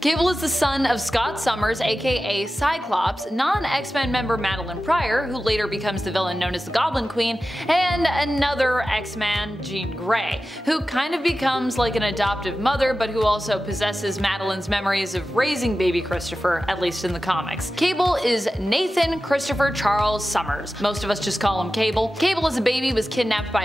Cable is the son of Scott Summers aka Cyclops, non-X-Men member Madelyne Pryor, who later becomes the villain known as the Goblin Queen, and another X-Man, Jean Grey, who kind of becomes like an adoptive mother but who also possesses Madelyne's memories of raising baby Christopher, at least in the comics. Cable is Nathan Christopher Charles Summers. Most of us just call him Cable. Cable as a baby was kidnapped by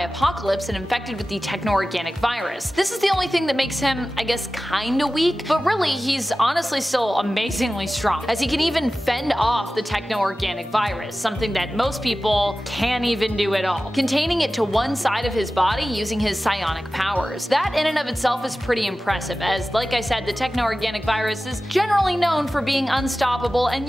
Apocalypse and infected with the techno-organic virus. This is the only thing that makes him, I guess, kinda weak, but really he's he's honestly still amazingly strong, as he can even fend off the techno-organic virus, something that most people can't even do at all, containing it to one side of his body using his psionic powers. That in and of itself is pretty impressive, as like I said, the techno-organic virus is generally known for being unstoppable and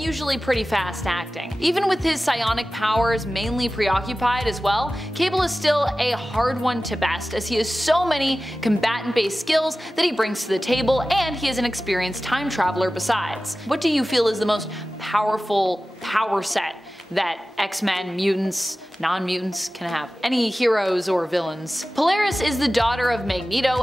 usually pretty fast acting. Even with his psionic powers mainly preoccupied as well, Cable is still a hard one to best as he has so many combatant based skills that he brings to the table and he is an experienced time traveler besides. What do you feel is the most powerful power set that X-Men, mutants, non-mutants can have. Any heroes or villains. Polaris is the daughter of Magneto,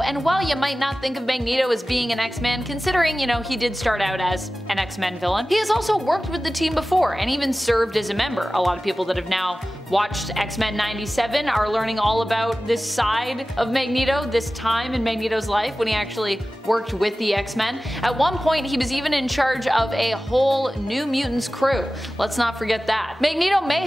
and while you might not think of Magneto as being an X-Man, considering, you know, he did start out as an X-Men villain, he has also worked with the team before and even served as a member. A lot of people that have now watched X-Men 97 are learning all about this side of Magneto, this time in Magneto's life when he actually worked with the X-Men. At one point, he was even in charge of a whole New Mutants crew. Let's not forget that. Magneto may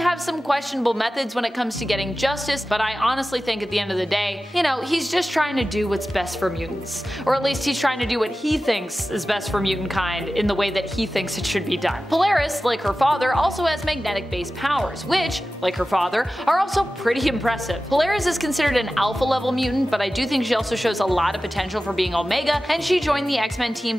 have some questionable methods when it comes to getting justice, but I honestly think at the end of the day, you know, he's just trying to do what's best for mutants. Or at least he's trying to do what he thinks is best for mutant kind in the way that he thinks it should be done. Polaris, like her father, also has magnetic-based powers, which, like her father, are also pretty impressive. Polaris is considered an alpha level mutant, but I do think she also shows a lot of potential for being Omega, and she joined the X-Men team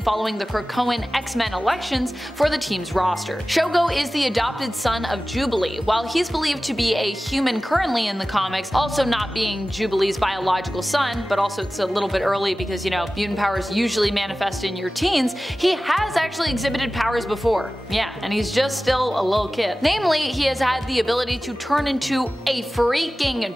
following the Krakoan X-Men elections for the team's roster. Shogo is the adopted son of Jubilee. While he's believed to be a human currently in the comics, also not being Jubilee's biological son, but also it's a little bit early because, you know, mutant powers usually manifest in your teens, he has actually exhibited powers before. Yeah, and he's just still a little kid. Namely, he has had the ability to turn into a freaking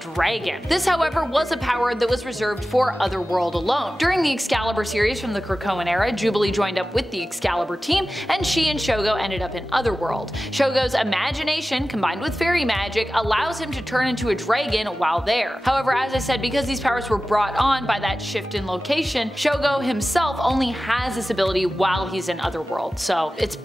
dragon. This, however, was a power that was reserved for Otherworld alone. During the Excalibur series from the Krakoan era, Jubilee joined up with the Excalibur team, and she and Shogo ended up in Otherworld. Shogo's imagination combined with fairy magic allows him to turn into a dragon while there. However, as I said, because these powers were brought on by that shift in location, Shogo himself only has this ability while he's in Otherworld, so it's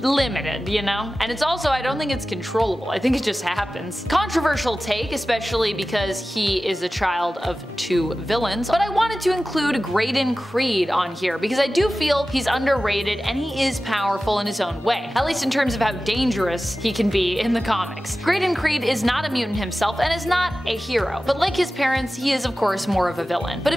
limited, you know? And it's also, I don't think it's controllable, I think it just happens. Controversial take, especially because he is a child of two villains, but I wanted to include Graydon Creed on here because I do feel he's underrated and he is powerful in his own way, at least in terms of how dangerous he can be in the comics. Graydon Creed is not a mutant himself and is not a hero, but like his parents, he is of course more of a villain. But a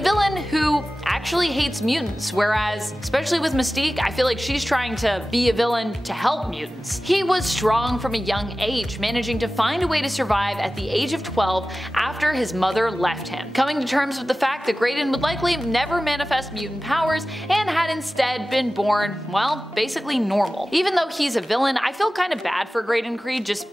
villain who actually hates mutants, whereas, especially with Mystique, I feel like she's trying to be a villain to help mutants. He was strong from a young age, managing to find a way to survive at the age of 12 after his mother left him, coming to terms with the fact that Graydon would likely never manifest mutant powers and had instead been born, well, basically normal. Even though he's a villain, I feel kind of bad for Graydon Creed just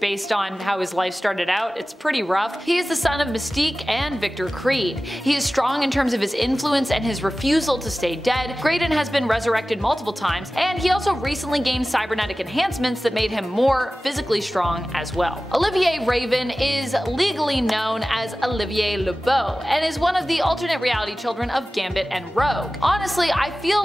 based on how his life started out. It's pretty rough. He is the son of Mystique and Victor Creed. He is strong in terms of his influence and his refusal to stay dead. Graydon has been resurrected multiple times, and he also recently gained cybernetic enhancements that made him more physically strong as well. Olivier Raven is legally known as Olivier LeBeau, and is one of the alternate reality children of Gambit and Rogue. Honestly, I feel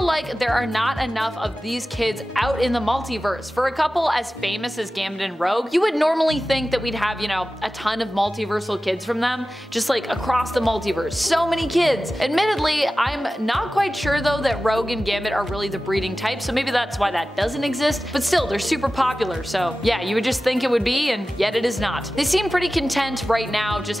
like there are not enough of these kids out in the multiverse. For a couple as famous as Gambit and Rogue, you would normally think that we'd have, you know, a ton of multiversal kids from them, just like across the multiverse. So many kids. Admittedly, I'm not quite sure though that Rogue and Gambit are really the breeding type, so maybe that's why that doesn't exist, but still, they're super popular, so yeah, you would just think it would be, and yet it is not. They seem pretty content right now just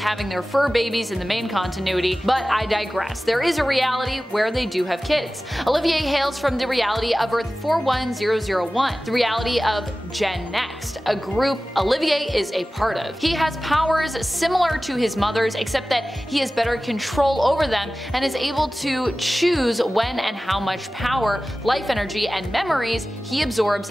having their fur babies in the main continuity, but I digress. There is a reality where they do have kids. Olivier hails from the reality of Earth 41001, the reality of Gen Next, a group Olivier is a part of. He has powers similar to his mother's except that he has better control over them and is able to choose when and how much power, life energy, and memories he absorbs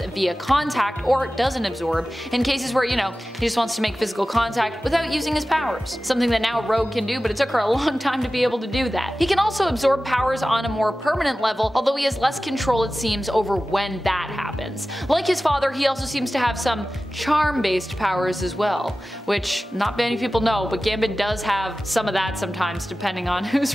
via contact or doesn't absorb in cases where, you know, he just wants to make physical contact without using his powers. Something that now Rogue can do, but it took her a long time to be able to do that. He can also absorb powers on a more permanent level, although he has less control it seems over when that happens. Like his father, he also seems to have some charm-based powers as well, which not many people know, but Gambit does have some of that sometimes depending on who's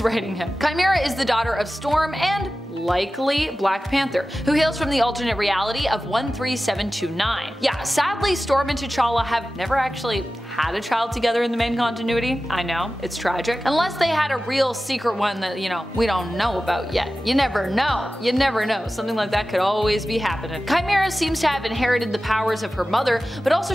writing him. Chimera is the daughter of Storm and likely Black Panther, who hails from the alternate reality of 13729. Yeah, sadly Storm and T'Challa have never actually had a child together in the main continuity. I know, it's tragic. Unless they had a real secret one that, you know, we don't know about yet. You never know. You never know. Something like that could always be happening. Chimera seems to have inherited the powers of her mother, but also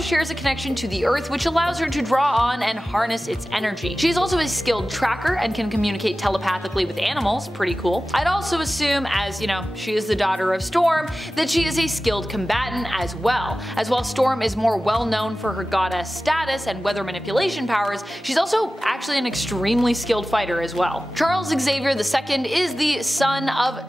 shares a connection to the earth which allows her to draw on and harness its energy. She's also a skilled tracker and can communicate telepathically with animals, pretty cool. I'd also assume, as you know, she is the daughter of Storm, that she is a skilled combatant as well. As while Storm is more well known for her goddess status and weather manipulation powers, she's also actually an extremely skilled fighter as well. Charles Xavier II is the son of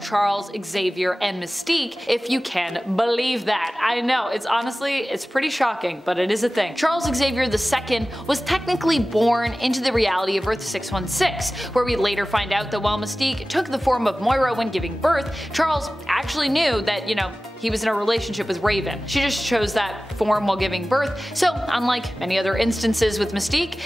Charles Xavier and Mystique, if you can believe that. I know, it's honestly, it's pretty shocking, but it is a thing. Charles Xavier II was technically born into the reality of Earth 616, where we later find out that while Mystique took the form of Moira when giving birth, Charles actually knew that, you know, he was in a relationship with Raven. She just chose that form while giving birth, so unlike many other instances with Mystique,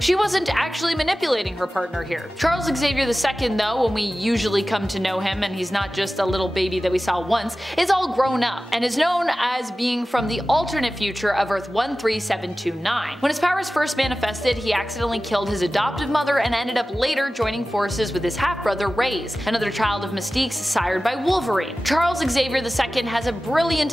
she wasn't actually manipulating her partner here. Charles Xavier II though, when we usually come to know him and he's not just a little baby that we saw once, is all grown up and is known as being from the alternate future of Earth 13729. When his powers first manifested, he accidentally killed his adoptive mother and ended up later joining forces with his half-brother Raze, another child of Mystique's sired by Wolverine. Charles Xavier II has a brilliant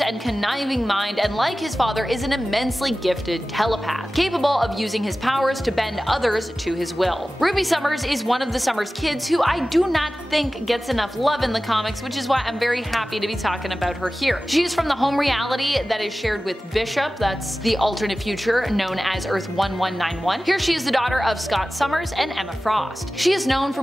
and conniving mind and like his father is an immensely gifted telepath, capable of using his powers to bend others to his will. Ruby Summers is one of the Summers kids who I do not think gets enough love in the comics which is why I'm very happy to be talking about her here. She is from the home reality that is shared with Bishop, that's the alternate future known as Earth 1191. Here she is the daughter of Scott Summers and Emma Frost. She is known for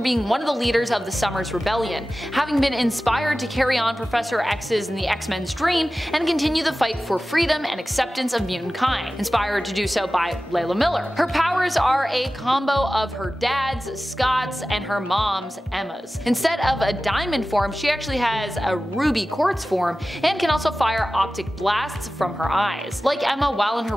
being one of the leaders of the Summers Rebellion, having been inspired to carry on Professor X's and the X-Men's dream dream and continue the fight for freedom and acceptance of mutant kind, inspired to do so by Layla Miller. Her powers are a combo of her dad's, Scott's, and her mom's, Emma's. Instead of a diamond form, she actually has a ruby quartz form and can also fire optic blasts from her eyes. Like Emma while in her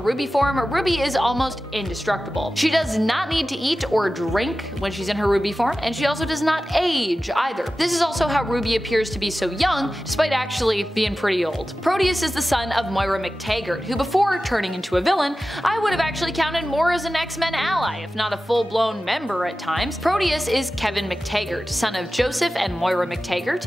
ruby form, Ruby is almost indestructible. She does not need to eat or drink when she's in her ruby form, and she also does not age either. This is also how Ruby appears to be so young, despite actually being pretty old. Proteus is the son of Moira MacTaggert, who before turning into a villain, I would have actually counted more as an X-Men ally, if not a full-blown member at times. Proteus is Kevin MacTaggert, son of Joseph and Moira MacTaggert.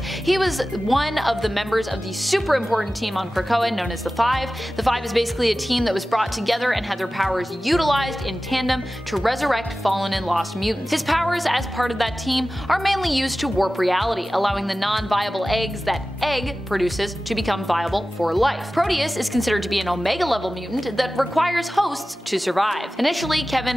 He was one of the members of the super important team on Krakoa known as the Five. The Five is basically a team that was brought together and had their powers utilized in tandem to resurrect fallen and lost mutants. His powers as part of that team are mainly used to warp reality, allowing the non-viable eggs that Egg produces to become viable for life. Proteus is considered to be an Omega level mutant that requires hosts to survive. Initially Kevin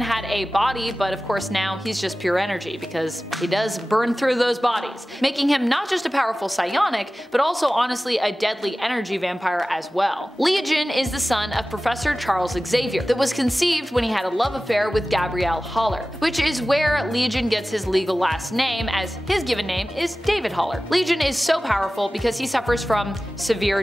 had a body but of course now he's just pure energy because he does burn through those bodies, making him not just a powerful psionic but also honestly a deadly energy vampire as well. Legion is the son of Professor Charles Xavier that was conceived when he had a love affair with Gabrielle Haller, which is where Legion gets his legal last name as his given name is David Haller. Legion is so powerful because he suffers from severe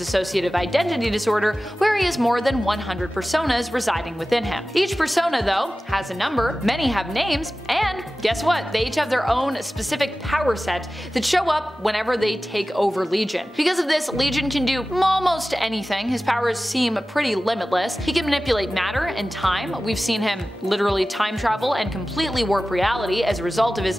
dissociative identity disorder where he has more than 100 personas residing within him. Each persona though has a number, many have names, and guess what? They each have their own specific power set that show up whenever they take over Legion. Because of this, Legion can do almost anything. His powers seem pretty limitless. He can manipulate matter and time. We've seen him literally time travel and completely warp reality as a result of his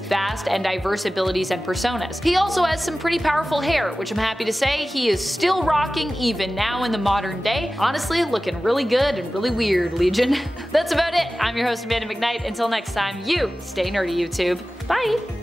vast and diverse abilities and personas. He also has some pretty powerful hair, which I'm happy to say he is still rocking even now in the modern day. Honestly, looking really good and really weird, Legion. That's about it. I'm your host Amanda McKnight. Until next time, you stay nerdy YouTube. Bye!